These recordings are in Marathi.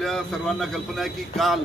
आपल्या सर्वांना कल्पना आहे की काल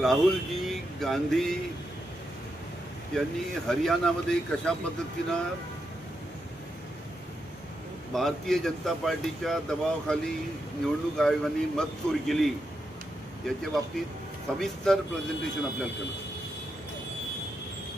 राहुलजी गांधी यांनी हरियाणामध्ये कशा पद्धतीनं भारतीय जनता पार्टीच्या दबावाखाली निवडणूक आयोगाने मत केली याच्या बाबतीत सविस्तर प्रेझेंटेशन आपल्याला केलं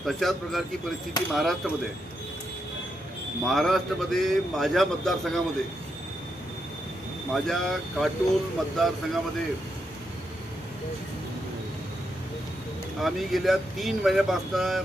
तशाच प्रकारची परिस्थिती महाराष्ट्रामध्ये आहे. महाराष्ट्रामध्ये माझ्या मतदारसंघामध्ये माझ्या काटोल मतदारसंघामध्ये आम्ही गेल्या तीन महिन्यापासनं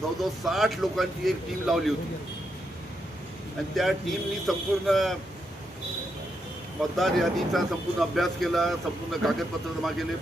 जवळजवळ साठ लोकांची एक टीम लावली होती. आणि त्या टीमनी संपूर्ण मतदार यादीचा संपूर्ण अभ्यास केला संपूर्ण कागदपत्र जमा केले.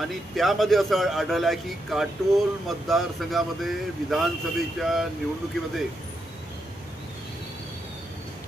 आणि त्यामध्ये असं आढळलं आहे की काटोल मतदारसंघामध्ये विधानसभेच्या निवडणुकीमध्ये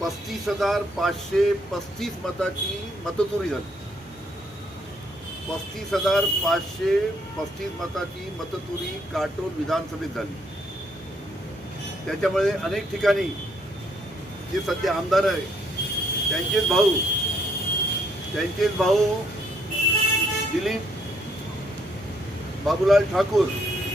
पस्तीस हजार पाचशे पस्तीस मताची मतचोरी झाली. पस्तीस हजार पाचशे पस्तीस मताची मतचोरी काटोल विधानसभेत झाली. त्याच्यामुळे अनेक ठिकाणी जे सध्या आमदार आहे त्यांचेच भाऊ त्यांचेच भाऊ दिलीप बाबूलाल ठाकूर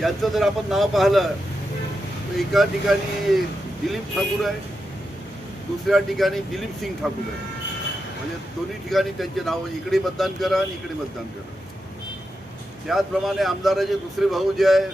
यांचं जर आपण नाव पाहिलं तर एका ठिकाणी दिलीप ठाकूर आहे दुसऱ्या ठिकाणी दिलीप सिंग ठाकूर आहे म्हणजे दोन्ही ठिकाणी त्यांचे नाव इकडे मतदान करा आणि इकडे मतदान करा. त्याचप्रमाणे आमदाराचे दुसरे भाऊ जे आहे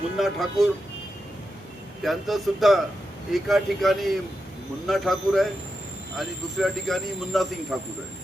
मुन्ना ठाकूर त्यांचं सुद्धा एका ठिकाणी मुन्ना ठाकूर आहे आणि दुसऱ्या ठिकाणी मुन्ना सिंग ठाकूर आहे.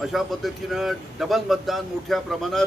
अशा पद्धतीनं डबल मतदान मोठ्या प्रमाणात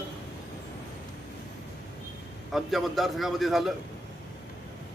आमच्या मतदारसंघामध्ये झालं.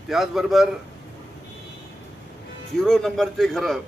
त्याचबरोबर झिरो नंबरचे घरं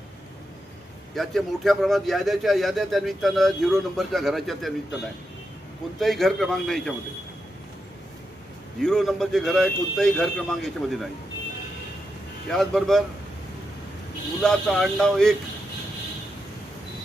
याचे मोठ्या प्रमाणात याद्याच्या याद्या त्या निमित्तानं झिरो नंबरच्या घराच्या त्या निमित्तानं आहे. कोणताही घर क्रमांक नाही याच्यामध्ये. झिरो नंबरचे घर आहे कोणताही घर क्रमांक याच्यामध्ये नाही. त्याचबरोबर मुलाचं आडनाव एक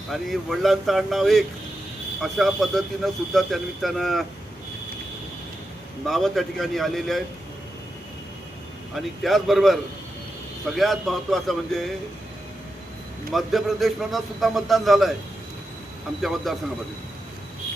आणि वडिलांचं आडनाव एक अशा पद्धतीनं सुद्धा त्या निमित्तानं नावं त्या ठिकाणी आलेली आहेत. आणि त्याचबरोबर सगळ्यात महत्त्वाचं म्हणजे मध्य प्रदेशमधनं सुद्धा मतदान झालं आहे आमच्या मतदारसंघामध्ये.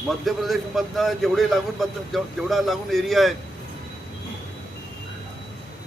मध्य प्रदेशमधनं जेवढे लागून मत जेवढा लागून एरिया आहे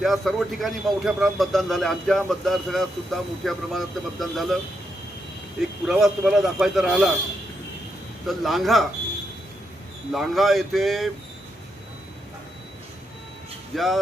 त्या सर्व ठिकाणी मोठ्या प्रमाणात मतदान झालं आमच्या मतदारसंघात सुद्धा मोठ्या प्रमाणात ते मतदान झालं. एक पुरावा तुम्हाला दाखवायचा राहिला तर लांघा. लांघा येथे ज्या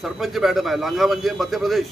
सरपंच मॅडम आहे लांघा म्हणजे मध्य प्रदेश.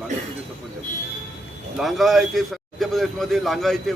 लांगा सरपंच लांगा येथे मध्य प्रदेशमध्ये लांगा येथे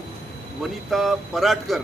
वनिता पराटकर.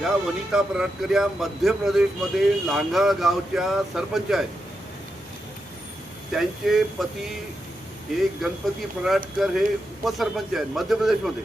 या वनिता पराटकर या मध्य प्रदेशमध्ये लांगा गावच्या सरपंच आहेत. त्यांचे पती हे गणपती पराटकर हे उपसरपंच आहेत मध्य प्रदेशमध्ये.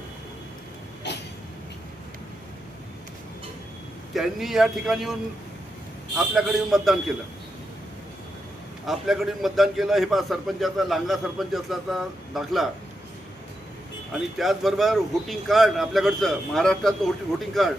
त्यांनी या ठिकाणी येऊन आपल्याकडे येऊन मतदान केलं. आपल्याकडे मतदान केलं हे पहा सरपंचाचा लांगा सरपंच असल्याचा दाखला. आणि त्याचबरोबर व्होटिंग कार्ड आपल्याकडचं महाराष्ट्राचं व्होटिंग कार्ड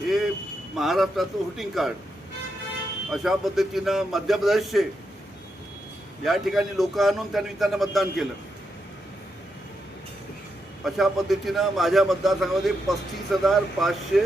हे महाराष्ट्राचं व्होटिंग कार्ड अशा पद्धतीनं मध्य प्रदेशचे या ठिकाणी लोक आणून त्या निमित्तानं मतदान केलं. अशा पद्धतीनं माझ्या मतदारसंघामध्ये पस्तीस हजार पाचशे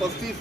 पस्तीस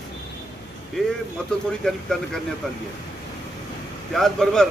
हे मतचोरी त्यांनी त्यांना करण्यात आली आहे. त्याचबरोबर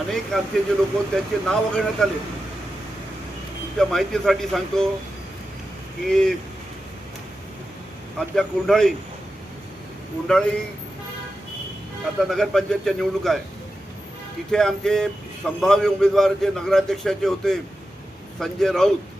अनेक आमचे जे लोक त्यांचे नाव वगळण्यात आले. तुमच्या माहितीसाठी सांगतो की आमच्या कोंढाळी कोंढाळी आता नगरपंचायतच्या निवडणूक आहे. तिथे आमचे संभाव्य उमेदवार जे नगराध्यक्षाचे होते संजय राऊत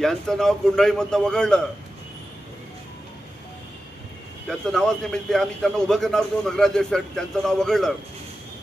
यांचं नाव कोंढाळीमधनं वगळलं. त्यांचं नावच नाही म्हणजे आम्ही त्यांना उभं करणार होतो नगराध्यक्ष त्यांचं नाव वगळलं.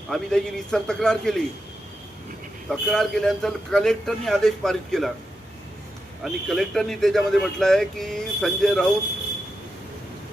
आम्ही त्याची रिसर तक्रार केली. तक्रार केल्यानंतर कलेक्टरनी आदेश पारित केला. आणि कलेक्टरनी त्याच्यामध्ये म्हटलं आहे की संजय राऊत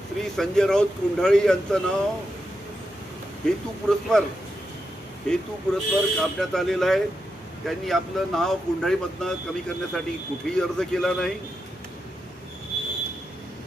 श्री संजय राऊत कुंढाळी यांचं नाव हेतू पुरस्कार हेतू पुरस्कार काढण्यात आलेला आहे. त्यांनी आपलं नाव कुंढाळीमधनं कमी करण्यासाठी कुठेही अर्ज केला नाही.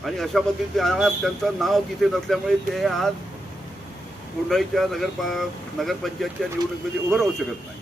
आणि अशा पद्धतीने आज त्यांचं नाव तिथे नसल्यामुळे ते आज कोंढाईच्या नगरपा नगरपंचायतच्या निवडणुकीमध्ये उभं राहू शकत नाही.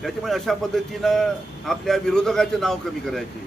त्याच्यामुळे अशा पद्धतीनं आपल्या विरोधकाचे नाव कमी करायचे.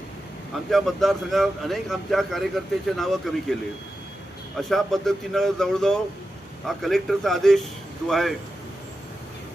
आमच्या मतदारसंघात अनेक आमच्या कार्यकर्त्याचे नावं कमी केले. अशा पद्धतीनं जवळजवळ हा कलेक्टरचा आदेश जो आहे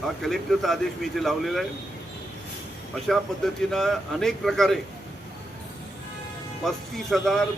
हा कलेक्टरचा आदेश मी इथे लावलेला आहे. अशा पद्धतीनं अनेक प्रकारे पस्तीस हजार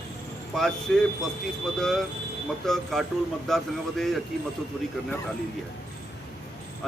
पाचशे पस्तीस मत मतं काटोल मतदारसंघामध्ये याची मतचोरी करण्यात आलेली आहे.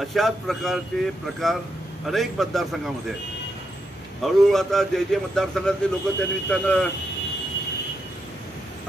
अशाच प्रकारचे प्रकार अनेक मतदारसंघामध्ये आहेत. हळूहळू आता जे जे मतदारसंघातले लोक त्यानिमित्तानं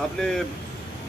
आपले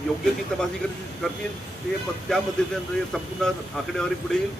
योग्य ती तपासणी करतील ते त्या पद्धतीने संपूर्ण आकडेवारी पुढे येईल.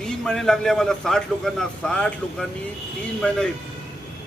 तीन महिने लागले आम्हाला. साठ लोकांना साठ लोकांनी तीन महिने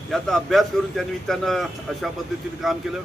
याचा अभ्यास करून त्या निमित्तानं अशा पद्धतीने काम केलं.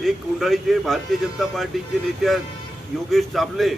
एक कोंढाळीचे भारतीय जनता पार्टीचे नेते आहेत योगेश चापले.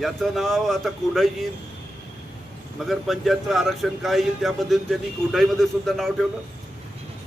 याचं नाव आता कोंढाईची नगरपंचायतचं आरक्षण काय येईल त्या पद्धतीने त्यांनी कोंढाईमध्ये सुद्धा नाव ठेवलं.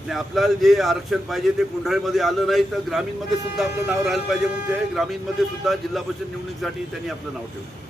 आणि आपल्याला जे आरक्षण पाहिजे ते कोंढाळीमध्ये आलं नाही तर ग्रामीणमध्ये सुद्धा आपलं नाव राहिलं पाहिजे म्हणून ते ग्रामीणमध्ये सुद्धा जिल्हा परिषद निवडणुकीसाठी त्यांनी आपलं नाव ठेवलं.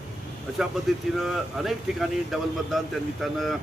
अशा पद्धतीनं अनेक ठिकाणी डबल मतदान त्या निमित्तानं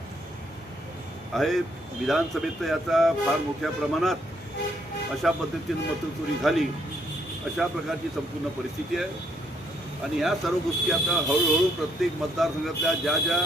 आहे. विधानसभेत याचा फार मोठ्या प्रमाणात अशा पद्धतीनं मतचोरी झाली. अशा प्रकारची संपूर्ण परिस्थिती आहे. आणि ह्या सर्व गोष्टी आता हळूहळू प्रत्येक मतदारसंघातल्या ज्या ज्या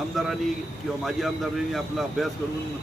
आमदारांनी किंवा माजी आमदारांनी आपला अभ्यास करून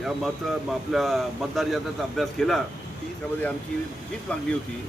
या मत आपल्या मतदार याद्याचा अभ्यास केला ती त्यामध्ये आमची हीच मागणी होती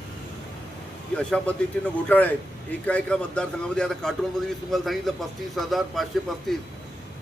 की अशा पद्धतीनं घोटाळे आहेत. एका एका मतदारसंघामध्ये आता काटोलमध्ये मी तुम्हाला सांगितलं पस्तीस हजार पाचशे पस्तीस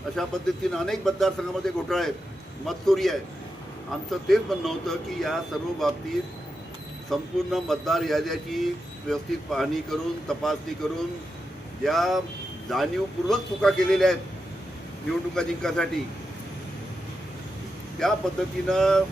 अशा पद्धतीनं अनेक मतदारसंघामध्ये घोटाळे आहेत. मतचोरी आहे. आमचं तेच म्हणणं होतं की या सर्व बाबतीत संपूर्ण मतदार याद्याची व्यवस्थित पाहणी करून तपासणी करून ज्या जाणीवपूर्वक चुका केलेल्या आहेत निवडणुका जिंकासाठी. त्या पद्धतीनं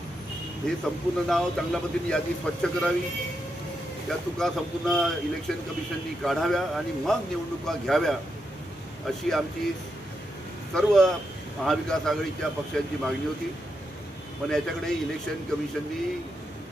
हे संपूर्ण नाव चांगल्या पद्धतीने यादी स्वच्छ करावी. त्या चुका संपूर्ण इलेक्शन कमिशननी काढाव्या आणि मग निवडणुका घ्याव्या अशी आमची सर्व महाविकास आघाडीच्या पक्षांची मागणी होती. पण याच्याकडे इलेक्शन कमिशननी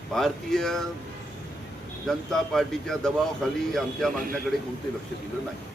भारतीय जनता पार्टीच्या दबावाखाली आमच्या मागण्याकडे कोणते लक्ष दिलं नाही.